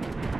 you